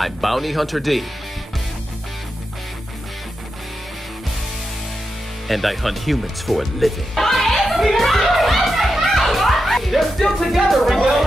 I'm Bounty Hunter D. And I hunt humans for a living. They're still together, Miguel.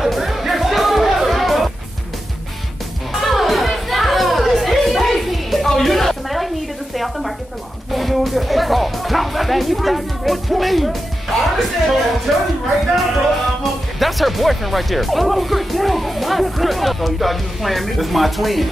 Boyfriend right there. Oh, Chris, yeah. So you thought you was playing me? This is my twin.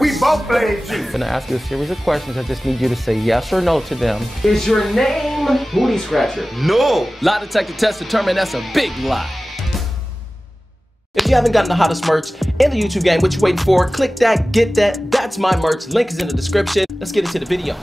We both played you. I'm gonna ask you a series of questions. I just need you to say yes or no to them. Is your name Booty Scratcher? No. Lie detector test determined that's a big lie. If you haven't gotten the hottest merch in the YouTube game, what you waiting for? Click that, get that. That's my merch. Link is in the description. Let's get into the video.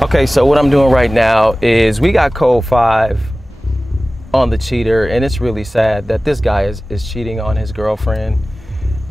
Okay, so what I'm doing right now is we got code five on the cheater, and it's really sad that this guy is, is cheating on his girlfriend.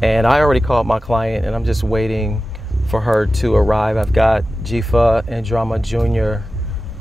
And I already called my client, and I'm just waiting for her to arrive. I've got Jifa and Drama Jr.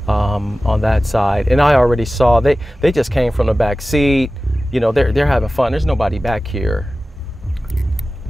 Um, on that side, and I already saw they they just came from the back seat. You know, they're they're having fun. There's nobody back here.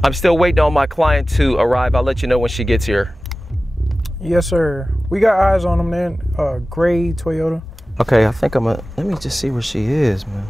I'm still waiting on my client to arrive. I'll let you know when she gets here. Yes, sir. We got eyes on them then. Uh, gray Toyota. Okay, I think I'm gonna let me just see where she is, man.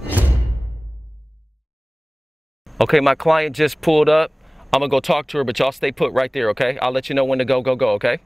Okay, my client just pulled up. I'm gonna go talk to her, but y'all stay put right there, okay? I'll let you know when to go, go, go, okay?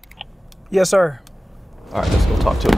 Yes, sir. All right, let's go talk to her.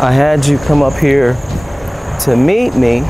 I had you come up here to meet me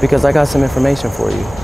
because I got some information for you.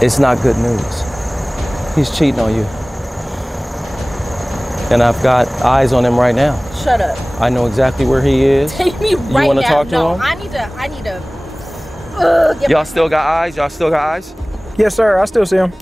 It's not good news. He's cheating on you. And I've got eyes on him right now. Shut up. I know exactly where he is. Take me right You wanna now. talk to no, him? I need to. I need to. Uh, Y'all still got eyes? Y'all still got eyes? Yes, sir. I still see him.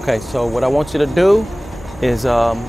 Okay, so what I want you to do is um,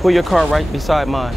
pull your car right beside mine.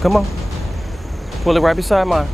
Come on. Pull it right beside mine.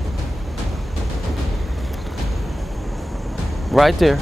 Right there.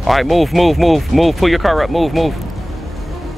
All right, move, move, move, move. Pull your car up. Move, move.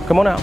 Come on out.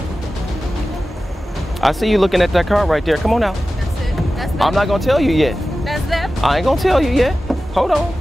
I see you looking at that car right there. Come on out. That's it. That's them. I'm not gonna tell you yet. That's them. I ain't gonna tell you yet. Hold on.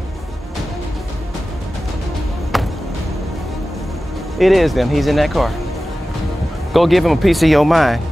It is them. He's in that car. Go give him a piece of your mind.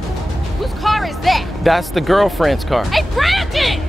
Whose car is that? That's the girlfriend's car. Hey, Brandon!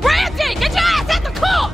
Brandon, get your ass at the car!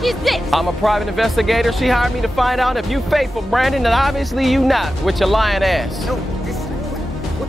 The fuck is this? I'm a private investigator. She hired me to find out if you faithful, Brandon, and obviously you not with your lying ass. No, this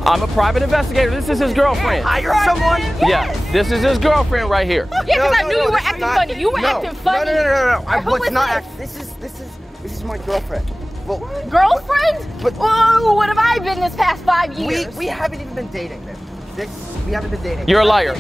I'm a private investigator. This is his girlfriend. hire someone. Yeah, this is his girlfriend right here. Yeah, because I No, knew no, you were acting not- funny. You were no, acting funny. No, no, no, no, no. I Who was is not. this? This is this is this is my girlfriend. Well, Girlfriend? But- Whoa, what have I been this past five we years? we haven't even been dating. Then. This we haven't been dating. You're a liar.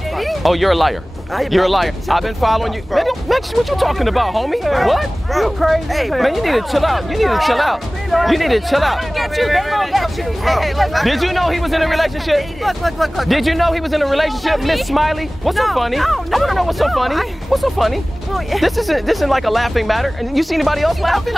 Oh, you're a liar. I am You're a liar. I've been following you. bro. Man, don't- man, what you talking about, homie? What? Bro, You crazy Hey, bro. Man, you need to chill out. You need to chill out. You need to chill out. get you. They gonna get you. Hey, hey, look, Did you know he was in a relationship? Look, look, look, look. Did you know he was in a relationship, Miss Smiley? What's so No, funny? no, I want to know what's so funny. I- What's so funny? Well, yeah. This isn't this isn't like a laughing matter. And you see anybody else laughing?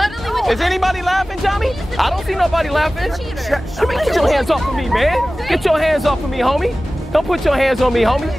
Is anybody laughing, Tommy? I don't see nobody laughing. Cheater. Get your hands off of me, man. Get your hands off of me, homie. Don't put your hands on me, homie.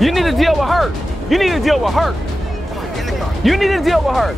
You need to deal with her. You need to deal with her. in the car. You need to deal with her.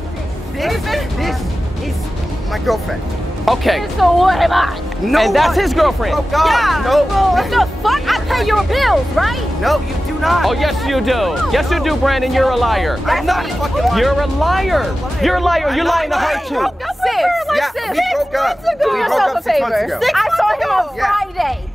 This this is my girlfriend. Okay. So what am I? No, And that's his girlfriend. Oh God, Yeah. no. What the fuck? I pay your bills, right? No, you do not. Oh, yes, you do. Yes, you do, Brandon. You're a liar. I'm not a fucking liar. You're a liar. You're a liar. You're lying to her, too. Sis, Yeah, sis, we broke up. Do We broke yourself up a six months favor. ago. I saw him on Yeah. Friday. No, Friday.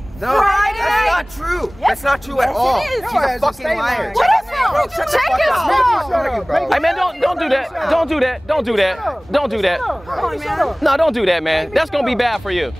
That's not true. that's not true at yes, all. is. She's No, a fucking liar. What is wrong? Bro, shut the Check fuck his phone. Who are you, bro? Hey, man, don't don't do that. Don't do that. Don't do that. Don't do that. No, don't do that, man. That's gonna be bad for you.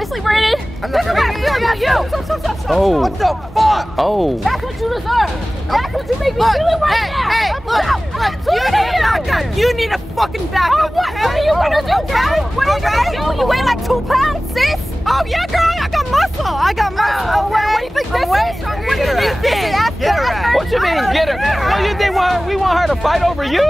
That's Honestly, Brandon, I'm not this you. Stop, stop, stop, stop. oh What the fuck? oh. That's what you deserve. That's what you make me feel right now. hey, Let's look, go. look, you need to it. back. You need to fucking back Oh, up. what? What are you gonna do, Kat? What are you gonna do? You weigh like two pounds, sis. Oh yeah, girl, I got muscle. I got muscle. Oh, what do you think this way is? stronger What do you than think you this think. Get her out. What you mean, get her? What you think? We want her to fight over you?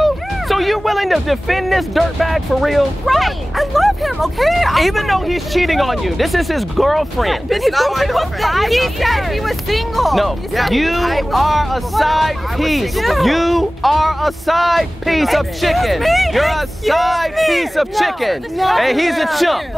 So you're willing to defend this dirtbag for real? Right. I love him, okay? I- Even though he's cheating on you, this is his girlfriend. But his girlfriend was five He said he was single. No, He said you are a side piece. You are a side piece of chicken. You're a side piece of chicken. And he's a chump.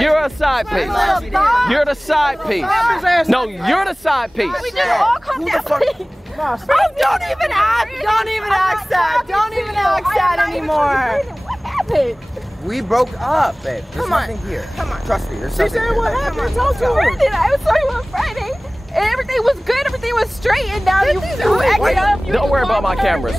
You're a side piece. You're the side piece. No, you're the side piece. We just all come down. Oh, don't even act. Don't even act sad. Don't even act sad anymore. What happened? We broke up, babe. There's Come on. nothing here. Come on. Trust me. There's She nothing said here. what happened. Talk to her. Brandon, I was sorry on Friday. And everything was good, everything was straight, and now you, you acted up. You Don't worry about my cameras.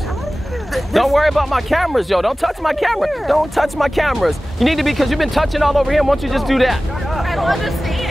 Don't worry about my cameras, yo. Don't touch my camera. Don't touch my cameras. You need to be, because you've been touching all over him. Why don't you just do that? I don't understand.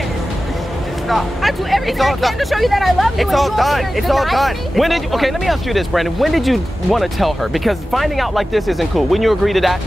Stop. I do everything It's all I can done. to show you that I love you. It's all you done. It's all done. me? When did you, okay, let me ask you this, Brandon. When did you want to tell her? Because finding out like this isn't cool. When you agree to that,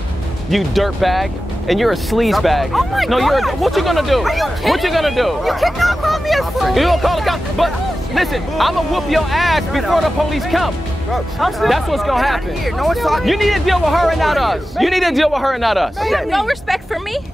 you dirt bag, and you're a sleaze bag. Oh my no, you're, gosh. what you gonna do? Are you kidding What you gonna do? You cannot call me a fool. You don't call the cops. But listen, I'm gonna whoop your ass before the police come. That's what's gonna happen. No one's talking. You need to deal with her and not us. You need to deal with her and not us. You have no respect for me?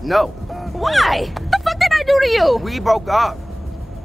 No. Why? Do to you? We broke up.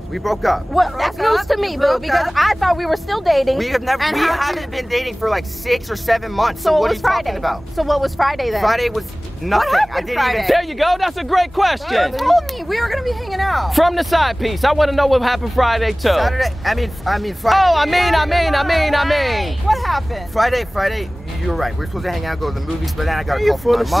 We broke up. Well, that's news to me, boo, because up. I thought we were still dating. We have never, and we haven't been dating for like six or seven months. So, So it what are was you Friday. talking about? So what was Friday then? Friday was nothing. I happened didn't Friday? even. There you go. That's a great question. You told me we were gonna be hanging out. From the side piece, I want to know what happened Friday too. Saturday. I mean, I mean Friday. Oh, I mean, I mean, I mean, I mean. What happened? Friday, Friday. You're right. We're supposed to hang out, go to the movies, but then I got a call from my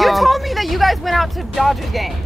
You told me that you guys went out to Dodger game.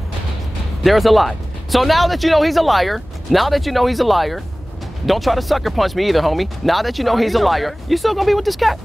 There was a lie. So now that you know he's a liar, now that you know he's a liar, don't try to sucker punch me either, homie. Now that you know he's a liar, you still gonna be with this cat.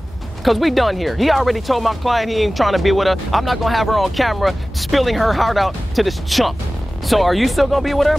Cause we done here. He already told my client he ain't trying to be with her. I'm not gonna have her on camera spilling her heart out to this chump. So are you still gonna be with her?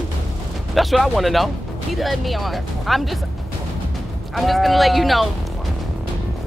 That's what I wanna know. He led me on. I'm just, I'm just gonna let you know.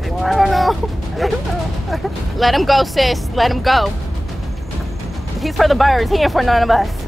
I don't know. Let him go, sis. Let him go. He's for the birds. He ain't for none of us.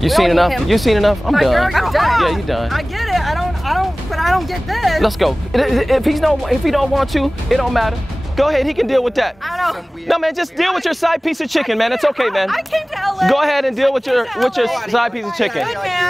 You don't seen enough? him. You seen enough? I'm Like, girl, done. you're done. Yeah, you done. I get it. I don't. I don't. But I don't get this. Let's go. If he's no, if he don't want to, it don't matter. Go ahead, he can deal with that. I don't. No man, just deal with your side piece of chicken, man. It's okay, man. I came to LA. Go ahead and deal with your with your side piece of chicken.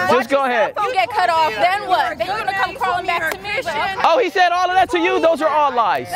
Just go ahead. You get cut off. Then what? Then you're gonna come crawling back to me. Oh, he said all of that to you? Those are all lies.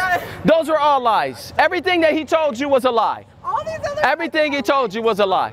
Those are all lies. Everything that he told you was a lie. All these other. Everything he told you was a lie.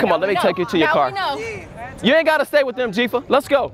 Come on, let me take you to your now car. You ain't gotta stay with them, Jifa. Let's go.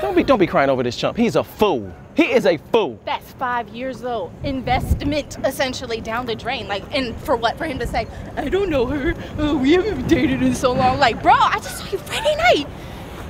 Don't be don't be crying over this chump. He's a fool. He is a fool. That's five years though. Investment essentially down the drain. Like, and for what? For him to say, I don't know her. Oh, we haven't dated in so long. Like, bro, I just saw you Friday night.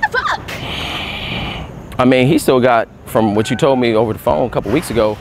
The fuck? I mean, he still got from what you told me over the phone a couple weeks ago.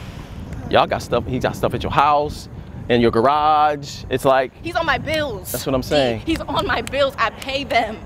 Y'all got stuff. He got stuff at your house, in your garage. It's like He's on my bills. That's what I'm saying. He- he's on my bills. I pay them.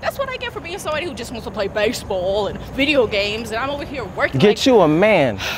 That's what I get for being somebody who just wants to play baseball and video games, and I'm over here working. get like, you a man.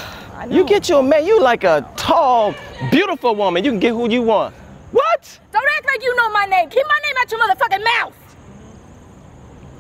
You get you a man. You like a tall, beautiful woman. You can get who you want. What? Don't act like you know my name. Keep my name out your motherfucking mouth.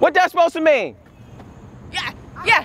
What that supposed to mean? Yeah. Yeah.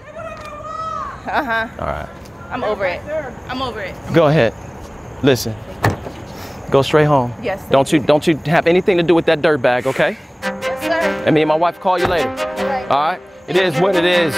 Uh huh. All right. I'm over it. I'm over it. Go ahead. Listen. Go straight home. Yes. Don't you don't you have anything to do with that dirt bag, okay? Yes, sir. And me and my wife call you later. All right. All right. It is what it is.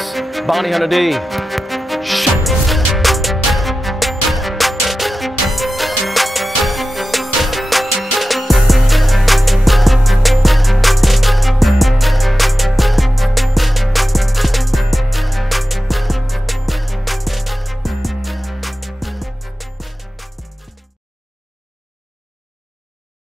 Bounty Hunter D.